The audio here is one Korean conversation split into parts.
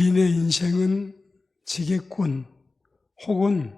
우리네 인생은 지게꾼 혹은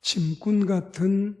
짐꾼 같은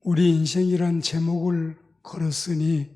우리 인생이란 제목을 걸었으니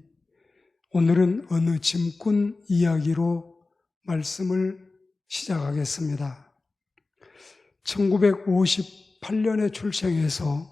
오늘은 어느 짐꾼 이야기로 말씀을 시작하겠습니다. 1958년에 출생해서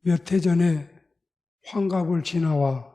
몇 해 전에 환갑을 지나와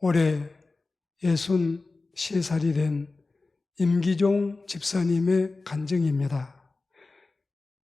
올해 63살이 된 임기종 집사님의 간증입니다.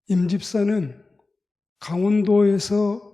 임 집사는 강원도에서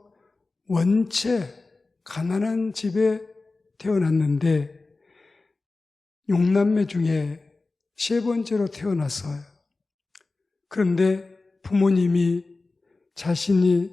원체 가난한 집에 태어났는데 용남매 중에 세 번째로 태어났어요. 그런데 부모님이 자신이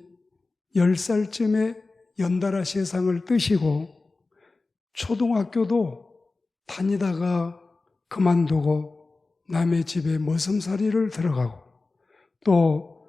10살쯤에 연달아 세상을 뜨시고 초등학교도 다니다가 그만두고 남의 집에 머슴살이를 들어가고 또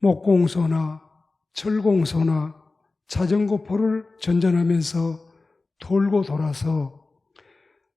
목공소나 철공소나 자전거포를 전전하면서 돌고 돌아서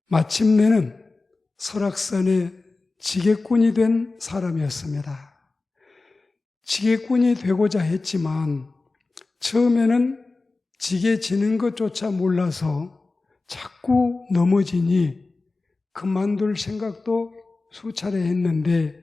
마침내는 설악산의 지게꾼이 된 사람이었습니다. 지게꾼이 되고자 했지만 처음에는 지게 지는 것조차 몰라서 자꾸 넘어지니 그만둘 생각도 수차례 했는데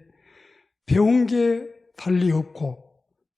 배운 게 달리 없고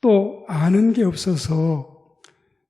또 아는 게 없어서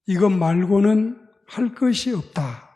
이것 말고는 할 것이 없다.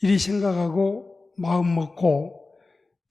이리 생각하고 마음 먹고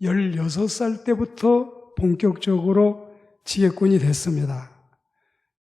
16살 때부터 본격적으로 지게꾼이 됐습니다.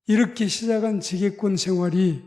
이렇게 시작한 지게꾼 생활이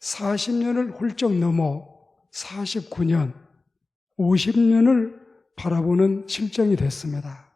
40년을 훌쩍 넘어 49년, 50년을 바라보는 실정이 됐습니다.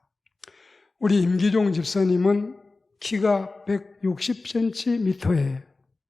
우리 임기종 집사님은 키가 160cm예요.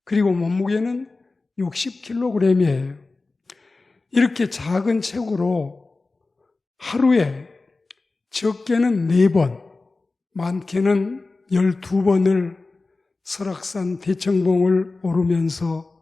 그리고 몸무게는 60kg이에요. 이렇게 작은 체구로 하루에 적게는 4번, 많게는 12번을 설악산 대청봉을 오르면서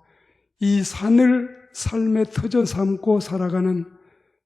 이 산을 삶의 터전 삼고 살아가는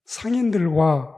상인들과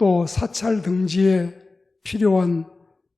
또 사찰 등지에 필요한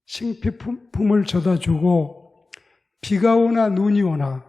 생필품을 줘다 주고 비가 오나 눈이 오나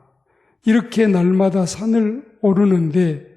이렇게 날마다 산을 오르는데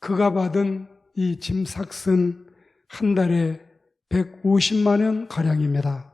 그가 받은 이 짐삭슨 한 달에 150만 원 가량입니다.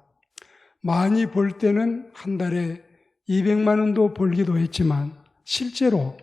많이 벌 때는 한 달에 200만 원도 벌기도 했지만 실제로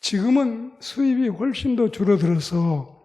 지금은 수입이 훨씬 더 줄어들어서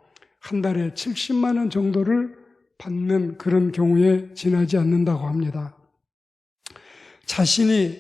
한 달에 70만 원 정도를 받는 그런 경우에 지나지 않는다고 합니다. 자신이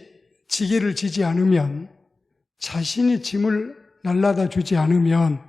지게를 지지 않으면 자신이 짐을 날라다 주지 않으면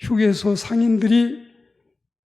휴게소 상인들이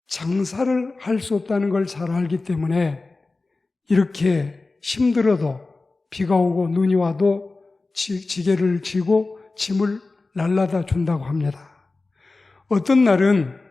장사를 할 수 없다는 걸 잘 알기 때문에 이렇게 힘들어도 비가 오고 눈이 와도 지 게를 지고 짐을 날라다 준다고 합니다. 어떤 날은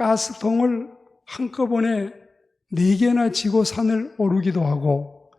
가스통을 한꺼번에 네 개나 지고 산을 오르기도 하고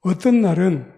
어떤 날은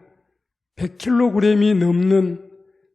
100kg이 넘는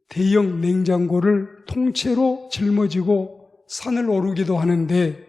대형 냉장고를 통째로 짊어지고 산을 오르기도 하는데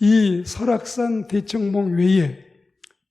이 설악산 대청봉 외에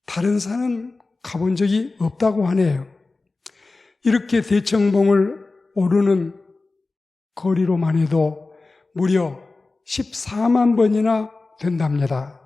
다른 산은 가본 적이 없다고 하네요. 이렇게 대청봉을 오르는 거리로만 해도 무려 14만 번이나 된답니다.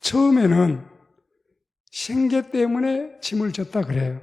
처음에는 생계 때문에 짐을 졌다 그래요.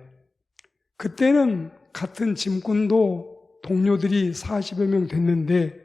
그때는 같은 짐꾼도 동료들이 40여 명 됐는데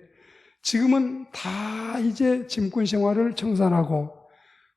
지금은 다 이제 짐꾼 생활을 청산하고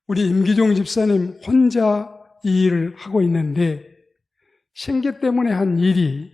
우리 임기종 집사님 혼자 이 일을 하고 있는데 생계 때문에 한 일이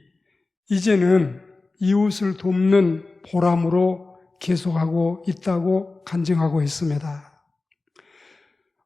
이제는 이웃을 돕는 보람으로 계속하고 있다고 간증하고 있습니다.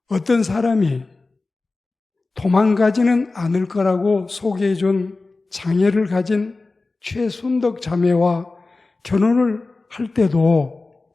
어떤 사람이 도망가지는 않을 거라고 소개해 준 장애를 가진 최순덕 자매와 결혼을 할 때도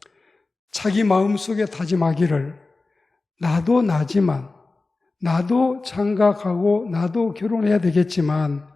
자기 마음속에 다짐하기를 나도 나지만 나도 장가가고 나도 결혼해야 되겠지만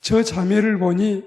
저 자매를 보니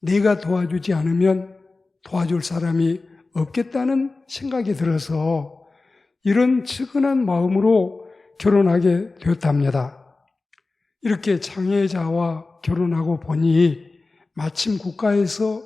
내가 도와주지 않으면 도와줄 사람이 없겠다는 생각이 들어서 이런 측은한 마음으로 결혼하게 되었답니다. 이렇게 장애자와 결혼하고 보니 마침 국가에서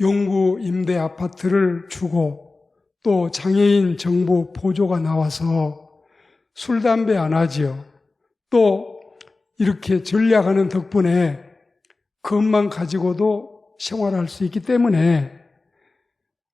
영구 임대 아파트를 주고 또 장애인 정부 보조가 나와서 술, 담배 안 하지요. 또 이렇게 전략하는 덕분에 그것만 가지고도 생활할 수 있기 때문에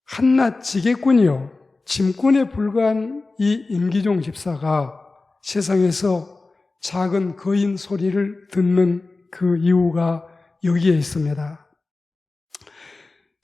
한낱 지게꾼이요. 짐꾼에 불과한 이 임기종 집사가 세상에서 작은 거인 소리를 듣는 그 이유가 여기에 있습니다.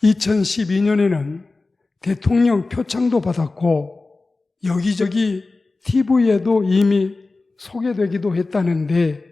2012년에는 대통령 표창도 받았고 여기저기 TV에도 이미 소개되기도 했다는데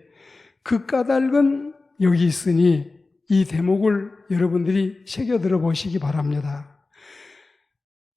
그 까닭은 여기 있으니 이 대목을 여러분들이 새겨 들어 보시기 바랍니다.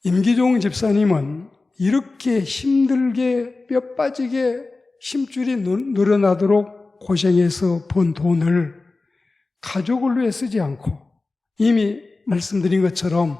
임기종 집사님은 이렇게 힘들게 뼈 빠지게 힘줄이 늘- 늘어나도록 고생해서 번 돈을 가족을 위해 쓰지 않고 이미 말씀드린 것처럼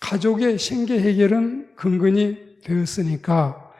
가족의 생계 해결은 근근이 되었으니까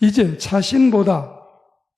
이제 자신보다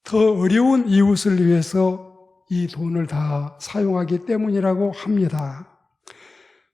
더 어려운 이웃을 위해서 이 돈을 다 사용하기 때문이라고 합니다.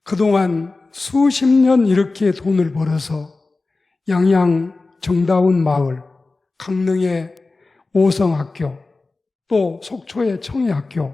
그동안 수십 년 이렇게 돈을 벌어서 양양 정다운 마을, 강릉의 오성학교, 또 속초의 청해학교,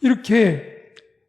이렇게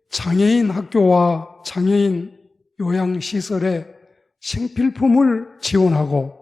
장애인 학교와 장애인 요양시설에 생필품을 지원하고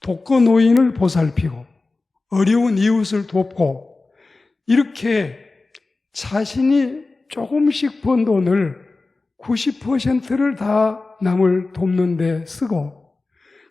독거 노인을 보살피고 어려운 이웃을 돕고 이렇게 자신이 조금씩 번 돈을 90%를 다 남을 돕는 데 쓰고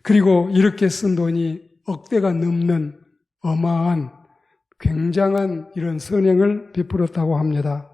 그리고 이렇게 쓴 돈이 억대가 넘는 어마한 굉장한 이런 선행을 베풀었다고 합니다.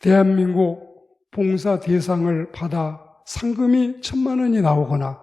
대한민국 봉사 대상을 받아 상금이 천만 원이 나오거나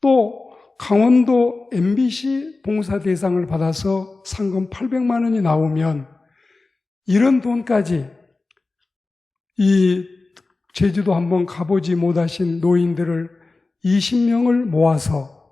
또 강원도 MBC 봉사 대상을 받아서 상금 800만 원이 나오면 이런 돈까지 이 제주도 한번 가보지 못하신 노인들을 20명을 모아서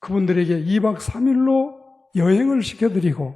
그분들에게 2박 3일로 여행을 시켜드리고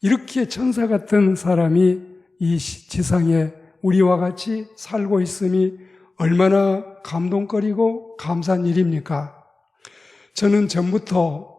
이렇게 천사 같은 사람이 이 시- 지상에 우리와 같이 살고 있음이 얼마나 감동거리고 감사한 일입니까? 저는 전부터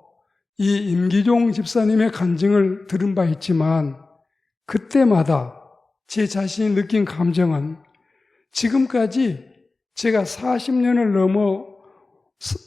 이 임기종 집사님의 간증을 들은 바 있지만 그때마다 제 자신이 느낀 감정은 지금까지 제가 40년을 넘어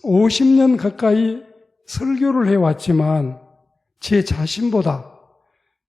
50년 가까이 설교를 해왔지만 제 자신보다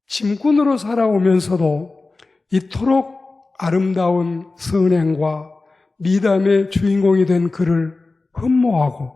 짐꾼으로 살아오면서도 이토록 아름다운 선행과 미담의 주인공이 된 그를 흠모하고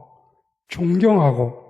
존경하고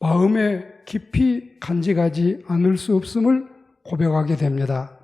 마음에 깊이 간직하지 않을 수 없음을 고백하게 됩니다.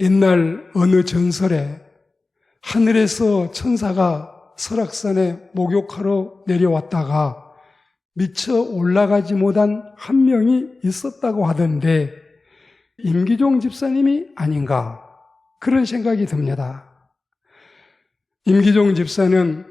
옛날 어느 전설에 하늘에서 천사가 설악산에 목욕하러 내려왔다가 미처 올라가지 못한 한 명이 있었다고 하던데 임기종 집사님이 아닌가 그런 생각이 듭니다. 임기종 집사는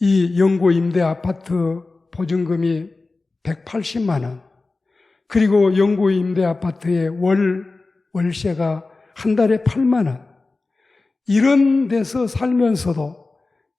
이 영구 임대 아파트 보증금이 180만 원, 그리고 영구 임대 아파트의 월 월세가 한 달에 8만 원. 이런 데서 살면서도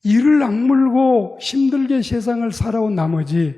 이를 악물고 힘들게 세상을 살아온 나머지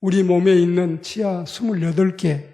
우리 몸에 있는 치아 28개,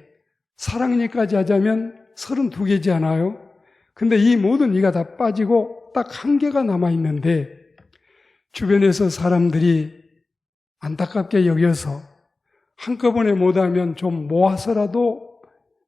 사랑니까지 하자면 32개지 않아요? 근데 이 모든 이가 다 빠지고 딱 한 개가 남아있는데 주변에서 사람들이 안타깝게 여겨서 한꺼번에 못하면 좀 모아서라도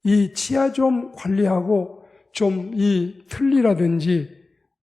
이 치아 좀 관리하고 좀 이 틀니라든지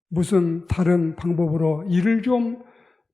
무슨 다른 방법으로 이를 좀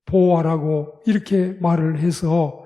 보호하라고 이렇게 말을 해서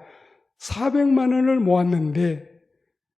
400만 원을 모았는데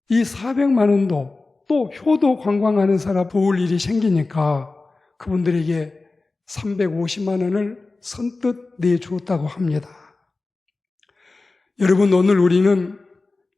이 400만 원도 또 효도 관광하는 사람 도울 일이 생기니까 그분들에게 350만 원을 선뜻 내주었다고 합니다. 여러분 오늘 우리는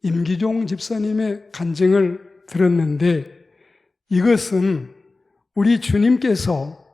임기종 집사님의 간증을 들었는데 이것은 우리 주님께서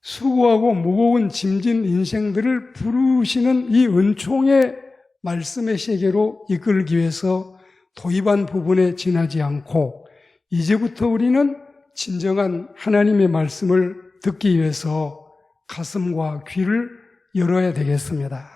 수고하고 무거운 짐진 인생들을 부르시는 이 은총의 말씀의 세계로 이끌기 위해서 도입한 부분에 지나지 않고 이제부터 우리는 진정한 하나님의 말씀을 듣기 위해서 가슴과 귀를 열어야 되겠습니다.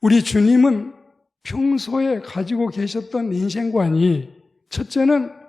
우리 주님은 평소에 가지고 계셨던 인생관이 첫째는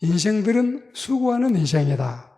인생들은 수고하는 인생이다.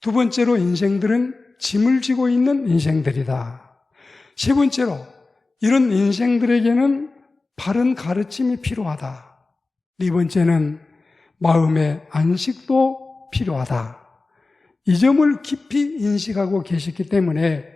두 번째로 인생들은 짐을 지고 있는 인생들이다. 세 번째로 이런 인생들에게는 바른 가르침이 필요하다. 네 번째는 마음의 안식도 필요하다. 이 점을 깊이 인식하고 계셨기 때문에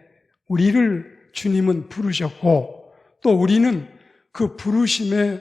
우리를 주님은 부르셨고 또 우리는 그 부르심에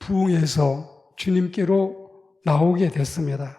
부응해서 주님께로 나오게 됐습니다.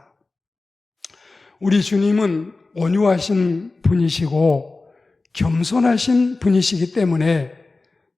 우리 주님은 온유하신 분이시고 겸손하신 분이시기 때문에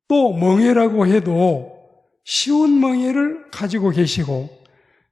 또 멍해라고 해도 쉬운 멍해를 가지고 계시고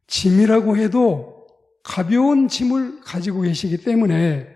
짐이라고 해도 가벼운 짐을 가지고 계시기 때문에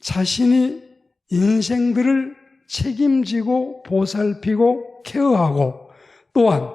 자신이 인생들을 책임지고 보살피고 케어하고 또한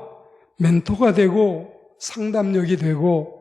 멘토가 되고 상담력이 되고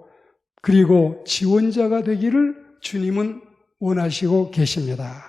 그리고 지원자가 되기를 주님은 원하시고 계십니다.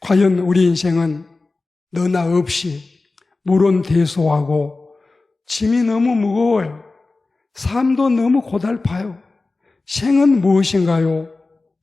과연 우리 인생은 너나 없이 물론 대소하고 짐이 너무 무거워요. 삶도 너무 고달파요. 생은 무엇인가요?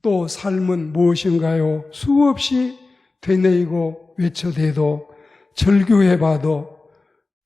또 삶은 무엇인가요? 수없이 되뇌이고 외쳐대도 절규해봐도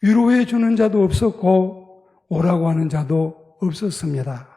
위로해 주는 자도 없었고 오라고 하는 자도 없었습니다.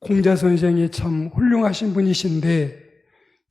공자 선생이 참 훌륭하신 분이신데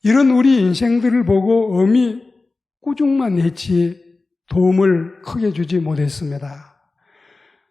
이런 우리 인생들을 보고 엄히 꾸중만 했지 도움을 크게 주지 못했습니다.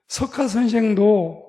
석가 선생도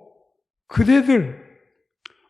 그대들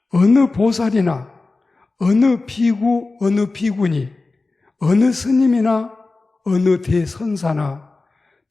어느 보살이나 어느 비구 어느 비군이 어느 스님이나 어느 대선사나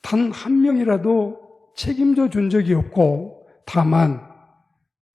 단 한 명이라도 책임져 준 적이 없고 다만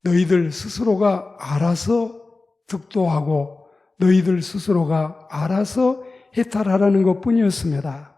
너희들 스스로가 알아서 득도하고 너희들 스스로가 알아서 해탈하라는 것 뿐이었습니다.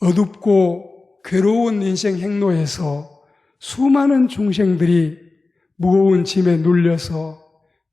어둡고 괴로운 인생 행로에서 수많은 중생들이 무거운 짐에 눌려서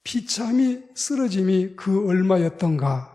피참이 쓰러짐이 그 얼마였던가.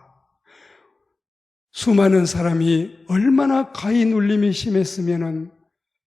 수많은 사람이 얼마나 가히 눌림이 심했으면은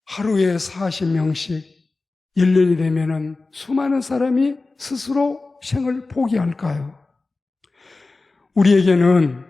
하루에 40명씩 1년이 되면은 수많은 사람이 스스로 생을 포기할까요? 우리에게는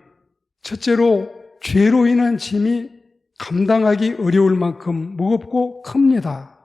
첫째로 죄로 인한 짐이 감당하기 어려울 만큼 무겁고 큽니다.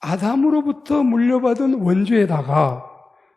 아담으로부터 물려받은 원죄에다가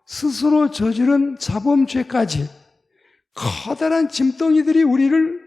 스스로 저지른 자범죄까지 커다란 짐덩이들이 우리를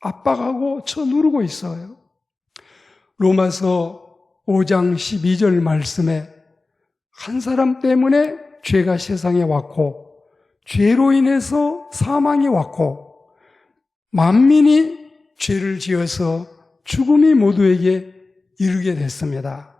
압박하고 쳐누르고 있어요. 로마서 5장 12절 말씀에 한 사람 때문에 죄가 세상에 왔고 죄로 인해서 사망이 왔고 만민이 죄를 지어서 죽음이 모두에게 이르게 됐습니다.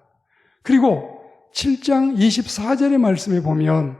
그리고 7장 24절의 말씀에 보면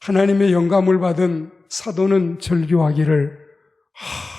하나님의 영감을 받은 사도는 절규하기를 하,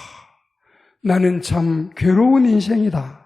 나는 참 괴로운 인생이다.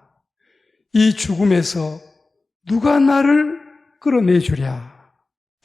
이 죽음에서 누가 나를 끌어내 주랴.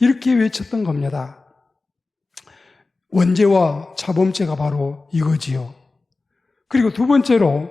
이렇게 외쳤던 겁니다. 원죄와 자범죄가 바로 이거지요. 그리고 두 번째로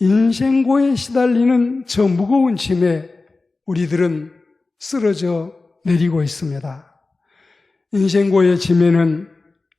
인생고에 시달리는 저 무거운 짐에 우리들은 쓰러져 내리고 있습니다. 인생고의 짐에는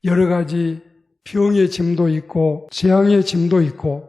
여러 가지 병의 짐도 있고 재앙의 짐도 있고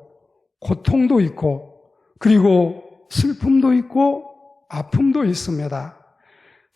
고통도 있고 그리고 슬픔도 있고 아픔도 있습니다.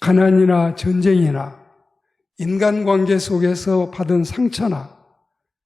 가난이나 전쟁이나 인간관계 속에서 받은 상처나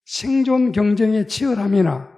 생존 경쟁의 치열함이나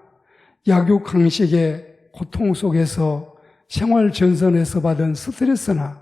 약육 강식의 고통 속에서 생활 전선에서 받은 스트레스나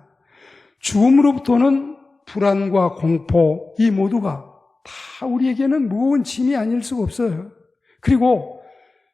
죽음으로부터는 불안과 공포 이 모두가 다 우리에게는 무거운 짐이 아닐 수가 없어요. 그리고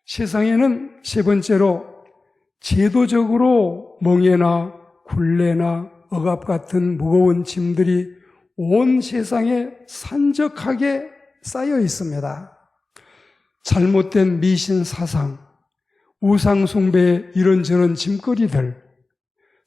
세상에는 세 번째로 제도적으로 멍해나 굴레나 억압 같은 무거운 짐들이 온 세상에 산적하게 쌓여 있습니다. 잘못된 미신 사상, 우상숭배 이런저런 짐거리들,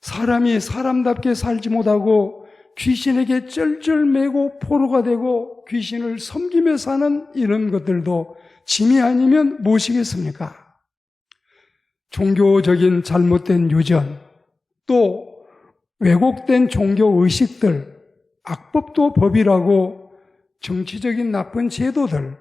사람이 사람답게 살지 못하고 귀신에게 쩔쩔매고 포로가 되고 귀신을 섬기며 사는 이런 것들도 짐이 아니면 무엇이겠습니까? 종교적인 잘못된 유전, 또 왜곡된 종교 의식들, 악법도 법이라고 정치적인 나쁜 제도들,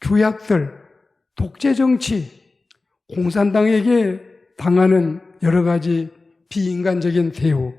규약들, 독재 정치, 공산당에게 당하는 여러 가지 비인간적인 대우.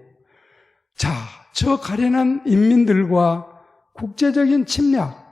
자, 저 가련한 인민들과 국제적인 침략,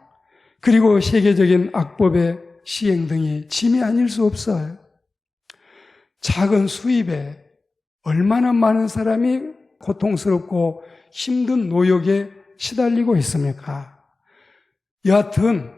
그리고 세계적인 악법의 시행 등이 짐이 아닐 수 없어요. 작은 수입에 얼마나 많은 사람이 고통스럽고 힘든 노역에 시달리고 있습니까? 여하튼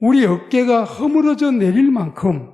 우리 어깨가 허물어져 내릴 만큼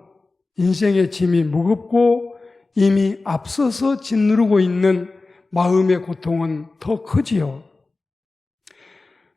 인생의 짐이 무겁고 이미 앞서서 짓누르고 있는 마음의 고통은 더 크지요.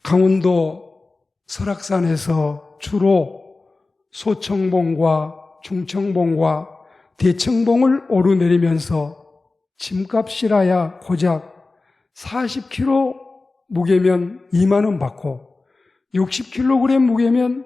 강원도 설악산에서 주로 소청봉과 중청봉과 대청봉을 오르내리면서 짐값이라야 고작 40kg 무게면 2만원 받고 60kg 무게면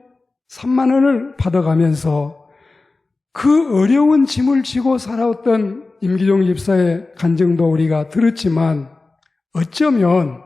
3만원을 받아가면서 그 어려운 짐을 지고 살아왔던 임기종 집사의 간증도 우리가 들었지만 어쩌면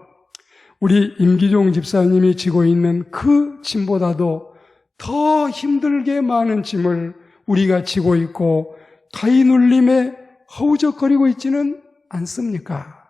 우리 임기종 집사님이 지고 있는 그 짐보다도 더 힘들게 많은 짐을 우리가 지고 있고 가히 눌림에 허우적거리고 있지는 않습니까?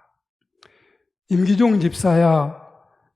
임기종 집사야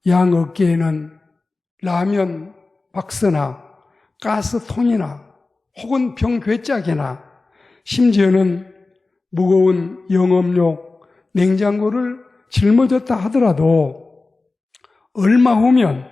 양 어깨에는 라면 박스나 가스통이나 혹은 병괴짝이나 심지어는 무거운 영업용 냉장고를 짊어졌다 하더라도 얼마 후면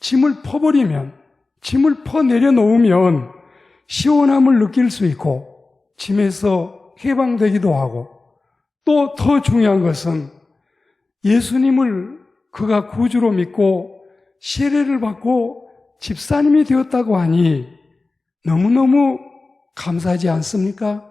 짐을 퍼버리면 짐을 퍼 내려놓으면 시원함을 느낄 수 있고 짐에서 해방되기도 하고 또 더 중요한 것은 예수님을 그가 구주로 믿고 세례를 받고 집사님이 되었다고 하니 너무너무 감사하지 않습니까?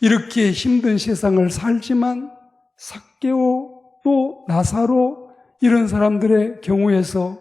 이렇게 힘든 세상을 살지만 삭개오 또 나사로 이런 사람들의 경우에서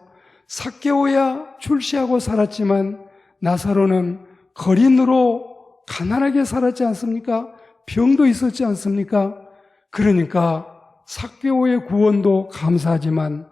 삭개오야 출시하고 살았지만 나사로는 거린으로 가난하게 살았지 않습니까? 병도 있었지 않습니까? 그러니까 삭개오의 구원도 감사하지만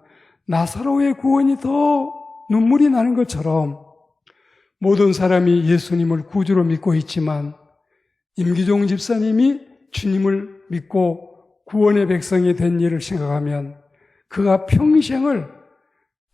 나사로의 구원이 더 눈물이 나는 것처럼 모든 사람이 예수님을 구주로 믿고 있지만 임기종 집사님이 주님을 믿고 구원의 백성이 된 일을 생각하면 그가 평생을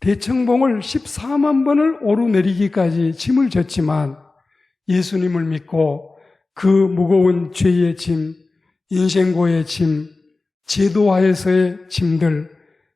대청봉을 14만 번을 오르내리기까지 짐을 졌지만 예수님을 믿고 그 무거운 죄의 짐, 인생고의 짐, 제도하에서의 짐들,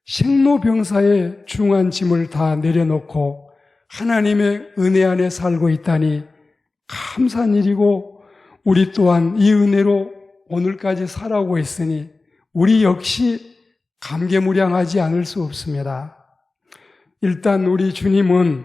생로병사의 중한 짐을 다 내려놓고 하나님의 은혜 안에 살고 있다니 감사한 일이고 우리 또한 이 은혜로 오늘까지 살아오고 있으니 우리 역시 감개무량하지 않을 수 없습니다. 일단 우리 주님은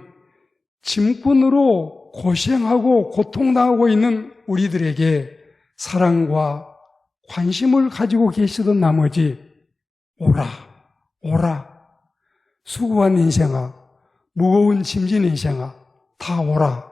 짐꾼으로 고생하고 고통당하고 있는 우리들에게 사랑과 관심을 가지고 계시던 나머지 오라, 오라. 수고한 인생아, 무거운 짐진 인생아, 다 오라.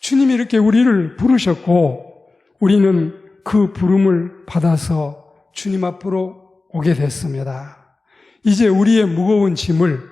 주님이 이렇게 우리를 부르셨고 우리는 그 부름을 받아서 주님 앞으로 오게 됐습니다. 이제 우리의 무거운 짐을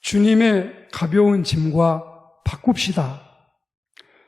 주님의 가벼운 짐과 바꿉시다.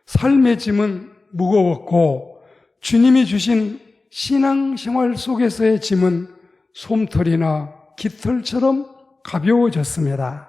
삶의 짐은 무거웠고 주님이 주신 신앙생활 속에서의 짐은 솜털이나 깃털처럼 가벼워졌습니다.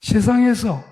세상에서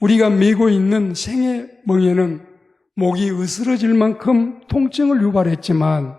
우리가 메고 있는 생의 멍에는 목이 으스러질 만큼 통증을 유발했지만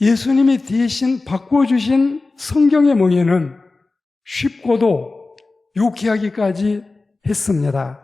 예수님이 대신 바꿔주신 성경의 멍에는 쉽고도 유쾌하기까지 했습니다.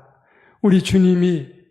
우리 주님이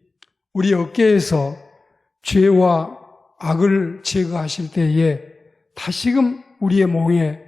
우리 어깨에서 죄와 악을 제거하실 때에 다시금 우리의 몸에,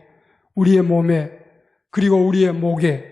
우리의 몸에, 그리고 우리의 목에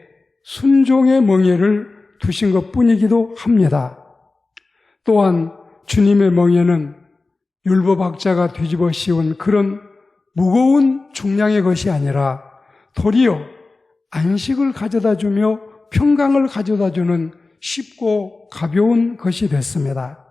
순종의 멍에를 두신 것 뿐이기도 합니다. 또한 주님의 멍에는 율법학자가 뒤집어 씌운 그런 무거운 중량의 것이 아니라 도리어 안식을 가져다 주며 평강을 가져다 주는 쉽고 가벼운 것이 됐습니다.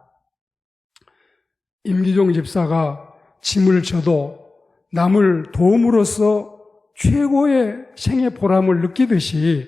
임기종 집사가 짐을 져도 남을 도움으로써 최고의 생의 보람을 느끼듯이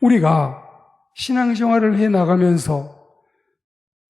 우리가 신앙생활을 해 나가면서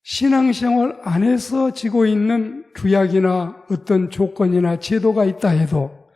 신앙생활 안에서 지고 있는 규약이나 어떤 조건이나 제도가 있다 해도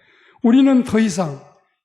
우리는 더 이상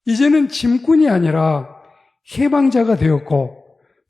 이제는 짐꾼이 아니라 해방자가 되었고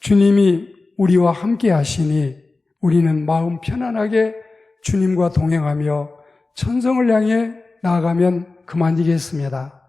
주님이 우리와 함께 하시니 우리는 마음 편안하게 주님과 동행하며 천성을 향해 나아가면 그만이겠습니다.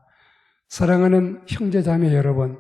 사랑하는 형제 자매 여러분,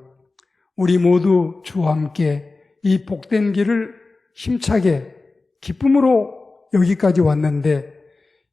우리 모두 주와 함께 이 복된 길을 힘차게 기쁨으로 여기까지 왔는데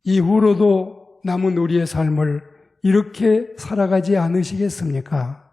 이후로도 남은 우리의 삶을 이렇게 살아가지 않으시겠습니까?